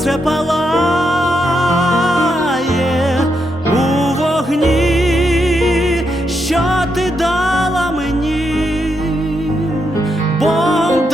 серце палає у вогні, що ти дала мені, Богом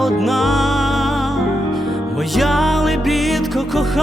одна, моя лебідко кохана,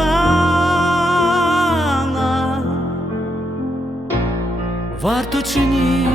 варто чи ні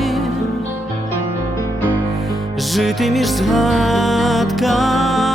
жити між згадками,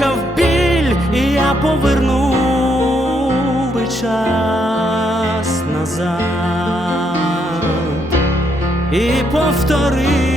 подиха біль, і я повернув би час назад. І повторив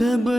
Я люблю тебе.